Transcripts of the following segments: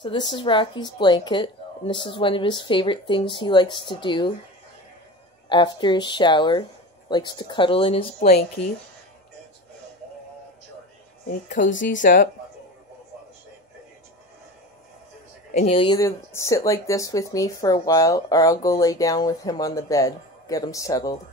So this is Rocky's blanket, and this is one of his favorite things he likes to do after his shower. Likes to cuddle in his blankie. And he cozies up. And he'll either sit like this with me for a while, or I'll go lay down with him on the bed, get him settled.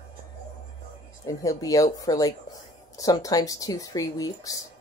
And he'll be out for like sometimes two, three weeks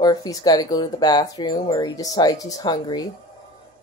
or if he's got to go to the bathroom or he decides he's hungry.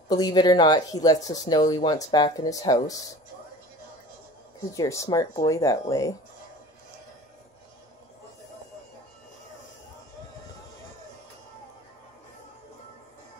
Believe it or not, he lets us know he wants back in his house. Because you're a smart boy that way.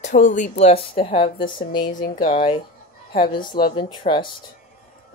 Totally blessed to have this amazing guy, have his love and trust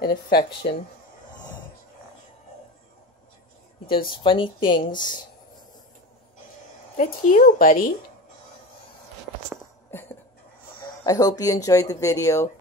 and affection. He does funny things that's you, buddy. I hope you enjoyed the video,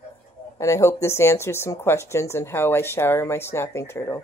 and I hope this answers some questions on how I shower my snapping turtle.